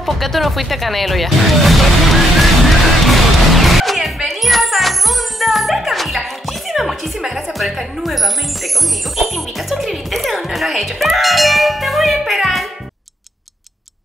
sabemos por qué tú no fuiste Canelo ya. Bienvenidos al mundo de Camila. Muchísimas, muchísimas gracias por estar nuevamente conmigo. Y te invito a suscribirte si aún no lo has hecho. ¡Dale! Te voy a esperar.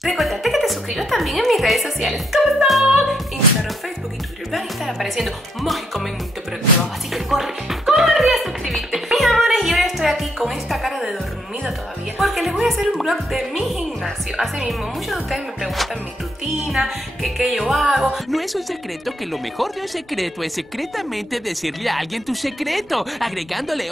Recordarte que te suscribas también en mis redes sociales. ¿Cómo? Instagram, Facebook y Twitter van a estar apareciendo mágicamente por aquí abajo. Así que corre, corre a suscribirte. Mis amores, y hoy estoy aquí con esta cara de dormida todavía porque les voy a hacer un vlog de mi gimnasio. Así mismo, muchos de ustedes me preguntan mi rutina, que qué yo hago. No es un secreto que lo mejor de un secreto es secretamente decirle a alguien tu secreto, agregándole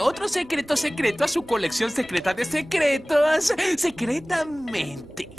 otro secreto secreto a su colección secreta de secretos, secretamente.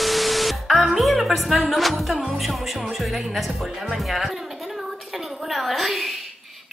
A mí en lo personal no me gusta mucho, mucho, mucho ir al gimnasio por la mañana. Bueno, en verdad no me gusta ir a ninguna hora.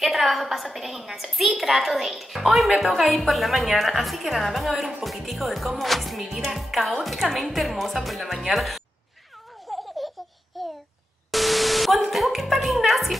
¿Qué trabajo paso para ir al gimnasio? Sí, trato de ir. Hoy me toca ir por la mañana, así que nada, van a ver un poquitico de cómo es mi vida caóticamente hermosa por la mañana. Cuando tengo que ir para el gimnasio.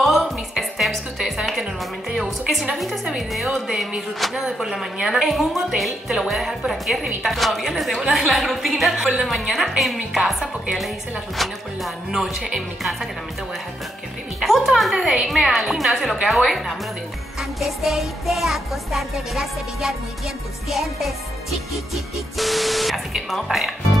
Mañana en un hotel, te lo voy a dejar por aquí arribita. Todavía les debo una de las rutinas por la mañana en mi casa, porque ya les hice la rutina por la noche en mi casa, que también te voy a dejar por aquí arribita. Justo antes de irme al gimnasio, lo que hago es lavarme los dientes. Antes de irte a acostar deberás cepillar muy bien tus dientes. Chiqui, chiqui, chiqui. Así que vamos para allá.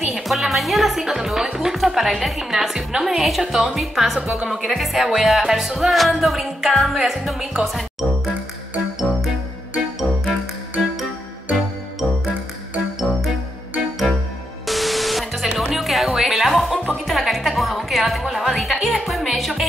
Dije, por la mañana sí, cuando me voy justo para ir al gimnasio, no me he hecho todos mis pasos, porque como quiera que sea, voy a estar sudando, brincando y haciendo mil cosas.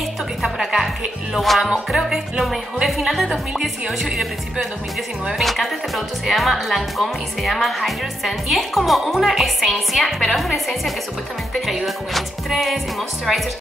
Esto que está por acá que lo amo. Creo que es lo mejor de final de 2018 y de principio de 2019. Me encanta este producto, se llama Lancome y se llama Hydro Scent y es como una esencia, pero es una esencia que supuestamente te ayuda con el estrés y moisturizer.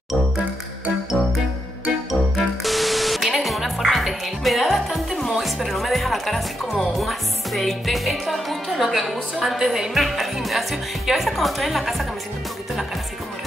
Viene en una forma de gel. Me da bastante moist, pero no me deja la cara así como un aceite. Esto es justo lo que uso antes de irme al gimnasio. Y a veces cuando estoy en la casa que me siento un poquito la cara así como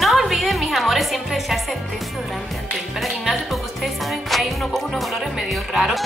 No olviden, mis amores, siempre echarse desodorante antes de ir para el gimnasio porque ustedes saben que hay uno con unos olores medio raros.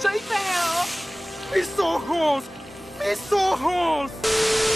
¡Soy feo! ¡Mis ojos! ¡Mis ojos!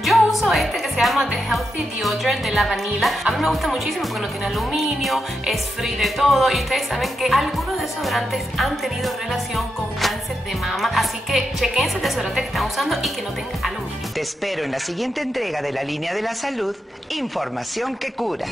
Yo uso este que se llama The Healthy Deodorant de la vanilla. A mí me gusta muchísimo porque no tiene aluminio, es free de todo y ustedes saben que algunos desodorantes han tenido relación con cáncer de mama. Así que chequen ese desodorante que están usando y que no tenga aluminio. Te espero en la siguiente entrega de la línea de la salud, información que cura.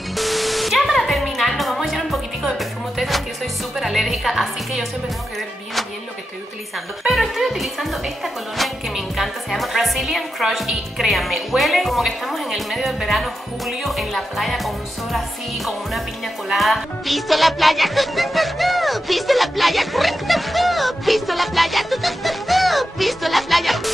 Ya para terminar, nos vamos a echar un poquitico de perfume. Ustedes saben que yo soy súper alérgica, así que yo siempre tengo que ver bien, bien lo que estoy utilizando. Pero estoy utilizando esta colonia que me encanta, se llama Brazilian Crush y créanme, huele como que estamos en el medio del verano, julio, en la playa con un sol así, con una piña colada. Piso la playa. Piso la playa. Piso la playa. Piso la playa.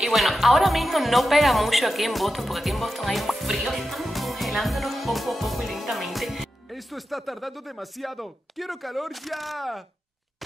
Y bueno, ahora mismo no pega mucho aquí en Boston porque aquí en Boston hay un frío. Estamos congelándonos poco a poco y lentamente. Esto está tardando demasiado. Quiero calor ya.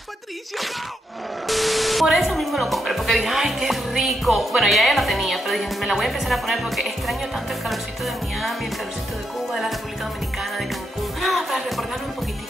¡Patricio, no! Por eso mismo lo compré, porque dije, ay, qué rico. Bueno, ya ya la tenía, pero dije, me la voy a empezar a poner porque extraño tanto el calorcito de Miami, el calorcito de Cuba, de la República Dominicana, de Cancún. Nada, para recordarme un poquitico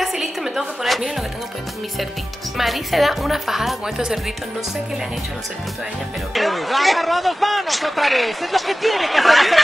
casi lista, me tengo que poner. Miren lo que tengo puesto, mis cerditos. Mari se da una fajada con estos cerditos. No sé qué le han hecho los cerditos a ella, pero. agarró a dos manos otra vez. Es lo que tiene que hacer.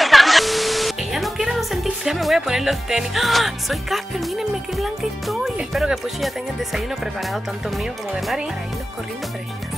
Ella no quiere los cerditos. Ya me voy a poner los tenis. ¡Ah! Soy Casper, mírenme qué blanca estoy. Espero que Puchi ya tenga el desayuno preparado, tanto mío como de Mari, para irnos corriendo para.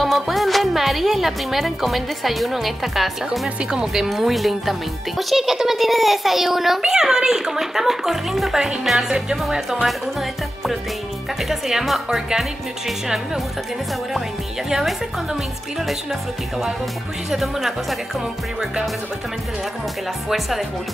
Como pueden ver, Mari es la primera en comer desayuno en esta casa. Y come así como que muy lentamente. Puchi, ¿qué tú me tienes de desayuno? Mira, Mari, como estamos corriendo para el gimnasio, yo me voy a tomar una de estas proteínitas. Esta se llama Organic Nutrition. A mí me gusta, tiene sabor a vainilla. Y a veces cuando me inspiro le echo una frutita o algo. Puchi se toma una cosa que es como un pre-workout que supuestamente le da como que la fuerza de Hulk.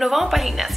Nos vamos para el gimnasio.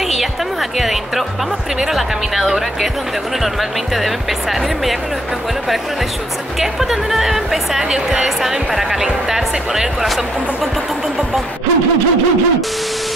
Y ya estamos aquí adentro. Vamos primero a la caminadora, que es donde uno normalmente debe empezar. Mírenme ya con los espejuelos, parece una lechuza. Que es por donde uno debe empezar, ya ustedes saben, para calentarse y poner el corazón pum pum pum pum pum pum pum pum.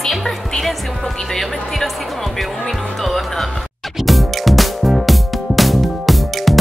Siempre estírense un poquito. Yo me estiro así como que un minuto o dos nada más.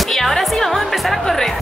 Y ahora sí, vamos a empezar a correr.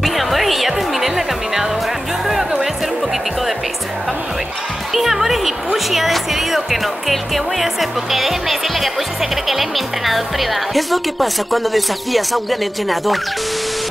Mis amores, y ya terminé la caminadora. Yo creo que voy a hacer un poquitico de pesa. Vamos a ver. Mis amores, y Pushi ha que no, que el que voy a hacer, porque Que déjenme decirle que Puchi se cree que él es mi entrenador privado. Es lo que pasa cuando desafías a un gran entrenador.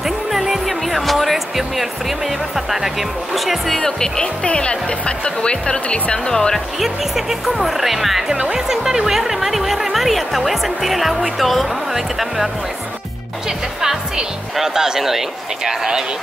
tengo una alergia, mis amores. Dios mío, el frío me lleva fatal aquí en. Pushi ha decidido que este es el artefacto que voy a estar utilizando ahora. Y él dice que es como remar. Que me voy a sentar y voy a remar y voy a remar y hasta voy a sentir el agua y todo. Vamos a ver qué tal me va con eso. Puchi, este es fácil. No lo estás haciendo bien. Hay que agarrar aquí.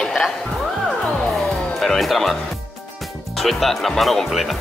Entra. Pero entra más. Suelta la mano completa.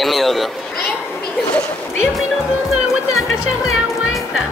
10 minutos. 10 minutos. 10 minutos dándole vuelta a la cacharra de agua esta.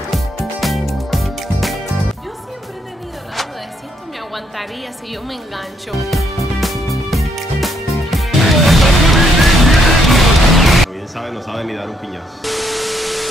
Yo siempre he tenido la duda de si esto me aguantaría si yo me engancho. Bien sabe, no sabe ni dar un piñazo.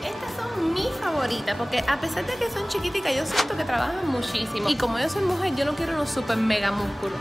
Estas son mis favoritas porque a pesar de que son chiquiticas, yo siento que trabajan muchísimo. Y como yo soy mujer, yo no quiero unos super mega músculos.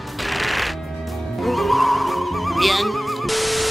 Bien.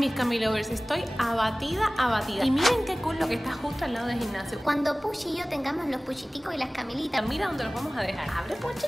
Mis Camilovers, estoy abatida, abatida. Y miren qué cool lo que está justo al lado del gimnasio. Cuando Puchi y yo tengamos los puchiticos y las camilitas. Mira dónde los vamos a dejar. Abre, Pochi.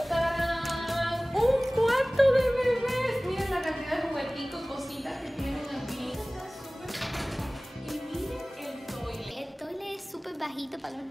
Un cuarto de bebés. Miren la cantidad de jugueticos, cositas que tienen aquí. Está súper. Y miren el toilet. El toile es súper bajito para los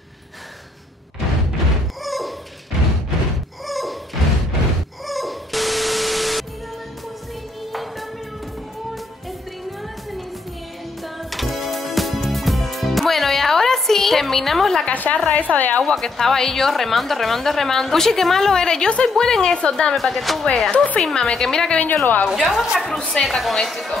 terminamos la cacharra esa de agua que estaba ahí yo remando, remando, remando. Uy, qué malo eres. Yo soy buena en eso, dame para que tú veas. Tú fírmame, que mira que bien yo lo hago. Yo hago esta cruceta con esto y todo.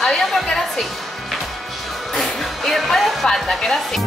Había otro que era así. Y después de espalda, que era así.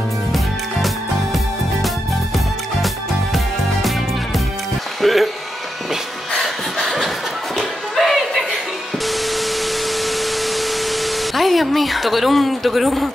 Ay, Dios mío. Toquerum, toquerum.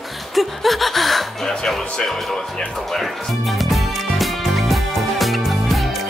Voy a hacer bolseo y te voy a enseñar cómo era.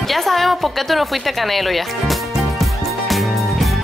Ya sabemos por qué tú no fuiste canelo ya.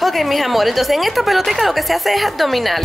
Ok, mis amores, entonces en esta peloteca lo que se hace es abdominal.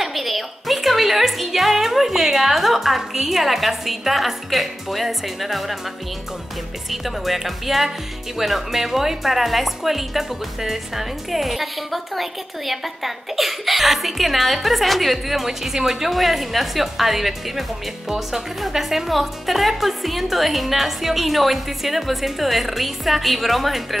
Video. Mis Camilers, y ya hemos llegado aquí a la casita, así que voy a desayunar ahora más bien con tiempecito, me voy a cambiar y bueno, me voy para la escuelita porque ustedes saben que... Aquí en Boston hay que estudiar bastante. Así que nada, espero se hayan divertido muchísimo. Yo voy al gimnasio a divertirme con mi esposo. Creo que hacemos 3% de gimnasio y 97% de risa y bromas entre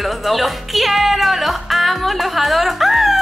los dos. Los quiero, los amo, los adoro. ¡Ah!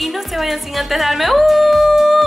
Y no se vayan sin antes darme un...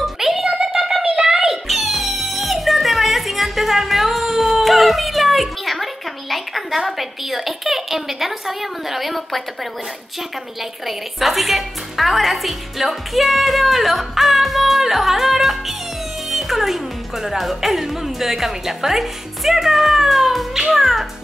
Baby, ¿dónde está Camilike? Y no te vayas sin antes darme un... ¡Cami like! Mis amores, Camilike anda andaba perdido. Es que en verdad no sabíamos dónde lo habíamos puesto, pero bueno, ya Camila regresó. Así que ahora sí, los quiero, los amo, los adoro y colorín colorado, el mundo de Camila por ahí se ha acabado. ¡Mua!